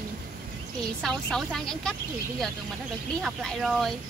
mình. Thì sau 6 tháng giãn cách thì bây giờ tụi mình đã được đi học lại rồi.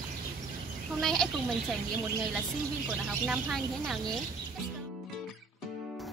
Hôm nay hãy cùng mình trải nghiệm một ngày là sinh viên của Đại học Nam Hoa như thế nào nhé.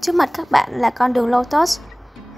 Trước mặt các bạn là con đường Lotus,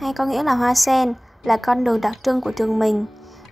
hay có nghĩa là hoa sen, là con đường đặc trưng của trường mình.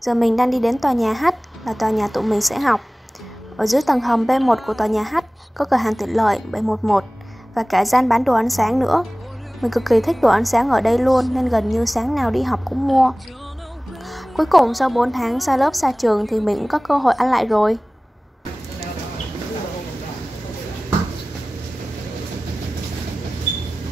Giờ mình đang đi đến tòa nhà H là tòa nhà tụi mình sẽ học. Ở dưới tầng hầm B1 của tòa nhà H có cửa hàng tiện lợi 711 và cả gian bán đồ ăn sáng nữa. Mình cực kỳ thích đồ ăn sáng ở đây luôn, nên gần như sáng nào đi học cũng mua. Cuối cùng sau 4 tháng xa lớp xa trường thì mình cũng có cơ hội ăn lại rồi.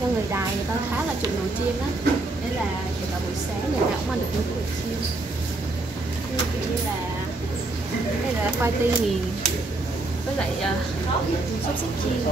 Nhân người Đài người ta khá là chuộng nồi chiên á. Đấy là kể cả buổi sáng người ta cũng ăn được những nồi chiên. Như là Đây là khoai tây nghiền Với lại ờ, uh, xích chiên.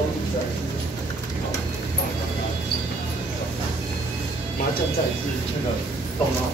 麻将在是那个动到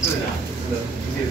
自然的介入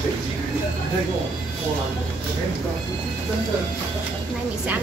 水晶，你可以跟我说吗？我给你告诉真的。Hôm nay mình sẽ ăn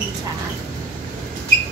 hồng xả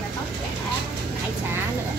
và có cả nải xả nữa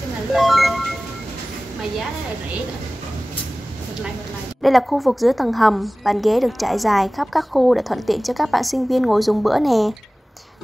chứ mà là mà giá đó là rẻ nữa đây là khu vực dưới tầng hầm, bàn ghế được trải dài khắp các khu để thuận tiện cho các bạn sinh viên ngồi dùng bữa nè.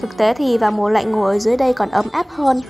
Thực tế thì vào mùa lạnh ngồi ở dưới đây còn ấm áp hơn.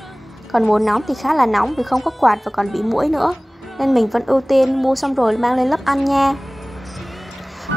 Còn mùa nóng thì khá là nóng vì không có quạt và còn bị mũi nữa. Nên mình vẫn ưu tiên mua xong rồi mang lên lớp ăn nha.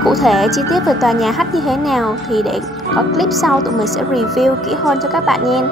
Cụ thể, chi tiết về tòa nhà H như thế nào thì để có clip sau tụi mình sẽ review kỹ hơn cho các bạn nha.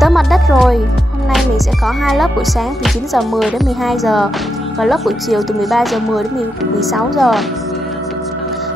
tới mặt đất rồi. Hôm nay mình sẽ có hai lớp buổi sáng từ 9 giờ 10 đến 12 giờ và lớp buổi chiều từ 13 giờ 10 đến 16 giờ.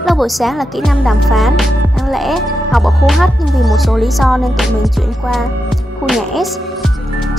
Lớp buổi sáng là kỹ năng đàm phán. Đáng lẽ học ở khu H nhưng vì một số lý do nên tụi mình chuyển qua khu nhà S.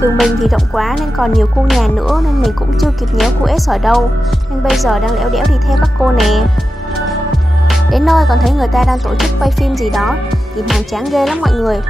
Trường mình thì rộng quá nên còn nhiều khu nhà nữa nên mình cũng chưa kịp nhớ khu S ở đâu. Nên bây giờ đang lẻo đẻo đi theo các cô nè. Đến nơi còn thấy người ta đang tổ chức quay phim gì đó, nhìn hàng tráng ghê lắm mọi người.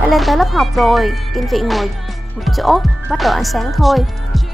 Đã lên tới lớp học rồi. Yên vị ngồi một chỗ bắt đầu ăn sáng thôi.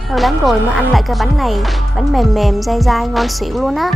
Lâu lắm rồi mới ăn lại cái bánh này. Bánh mềm mềm dai dai ngon xỉu luôn á.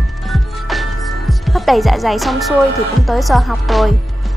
Hấp đầy dạ dày xong xuôi thì cũng tới giờ học rồi.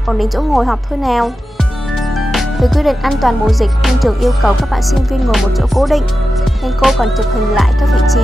Còn đến chỗ ngồi học thôi nào. Vì quy định an toàn mùa dịch nên trường yêu cầu các bạn sinh viên ngồi một chỗ cố định. Nên cô còn chụp hình lại các vị trí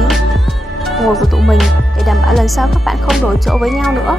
ngồi của tụi mình để đảm bảo lần sau các bạn không đổi chỗ với nhau nữa.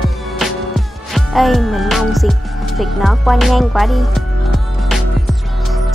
Ê, mình mong dịch. Dịch nó qua nhanh quá đi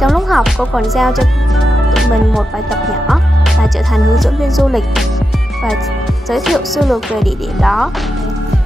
trong lúc học, cô còn giao cho tụi mình một bài tập nhỏ là trở thành hướng dẫn viên du lịch và giới thiệu sơ lược về địa điểm đó.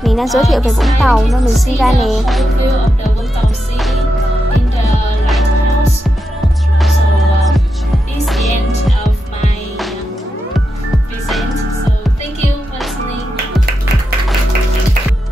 Mình đang giới thiệu về Vũng Tàu nơi mình sinh ra nè.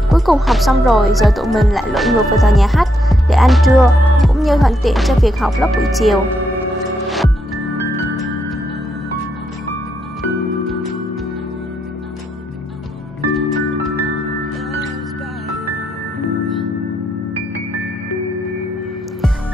Cuối cùng học xong rồi, giờ tụi mình lại lội ngược về tòa nhà hát để ăn trưa, cũng như thuận tiện cho việc học lớp buổi chiều.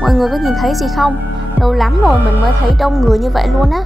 Mọi người có nhìn thấy gì không? Lâu lắm rồi mình mới thấy đông người như vậy luôn á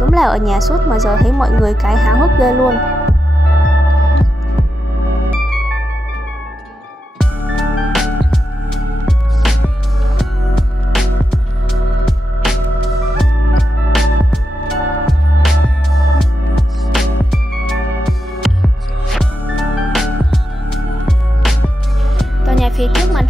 Đúng là ở nhà suốt mà giờ thấy mọi người cái háo hức ghê luôn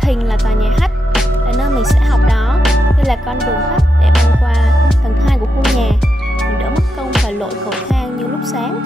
hình là tòa nhà H. Là nơi mình sẽ học đó. Đây là con đường tắt để băng qua tầng 2 của khu nhà. Mình đỡ mất công phải lội cầu thang như lúc sáng.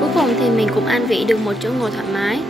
Cuối cùng thì mình cũng an vị được một chỗ ngồi thoải mái.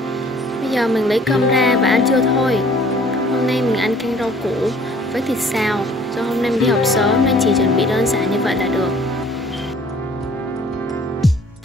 Bây giờ mình lấy cơm ra và ăn trưa thôi. Hôm nay mình ăn canh rau củ với thịt xào. Do hôm nay mình đi học sớm nên chỉ chuẩn bị đơn giản như vậy là được.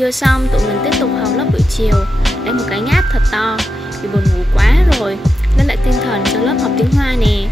Vô xong tụi mình tiếp tục học lớp buổi chiều. Để một cái ngáp thật to Vì buồn ngủ quá rồi nên lại tinh thần cho lớp học tiếng Hoa nè.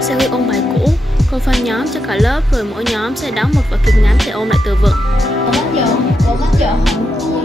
Sau khi ôn bài cũ Cô phân nhóm cho cả lớp Rồi mỗi nhóm sẽ đóng một vở kịch ngắn để ôn lại từ vựng. Cô bắt giờ, cô bắt giờ không?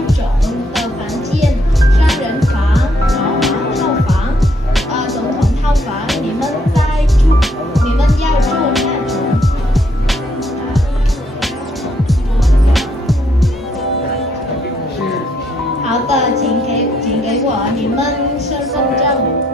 好的，请给请给我你们身份证。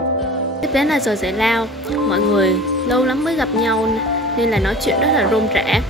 Tiếp đến là giờ giải lao Mọi người lâu lắm mới gặp nhau Nên là nói chuyện rất là rôm rã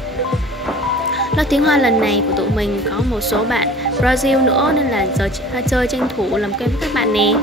Lớp tiếng Hoa lần này của tụi mình có một số bạn Brazil nữa Nên là giờ ra chơi tranh thủ làm quen với các bạn nè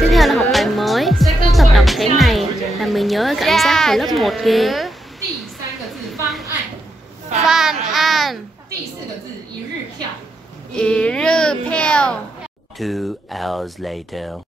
Tiếp theo là học bài mới Tập đọc thế này là mình nhớ cảm giác hồi lớp 1 ghê 第三个字方案， 犯案第四个字一日票。一日票。 Two hours later.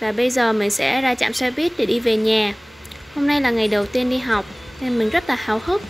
Và bây giờ mình sẽ ra trạm xe buýt để đi về nhà Hôm nay là ngày đầu tiên đi học Nên mình rất là háo hức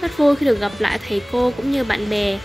Rất vui khi được gặp lại thầy cô cũng như bạn bè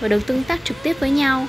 Và được tương tác trực tiếp với nhau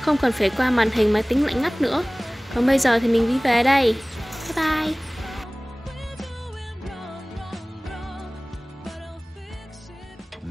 Không cần phải qua màn hình máy tính lạnh ngắt nữa Còn bây giờ thì mình đi về đây Bye bye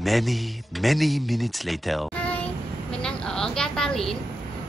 Many, many minutes later. Hi, mình đang ở Gatalin.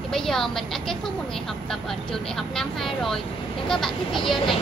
Thì bây giờ mình đã kết thúc một ngày học tập ở trường đại học năm 2 rồi Nếu các bạn thích video này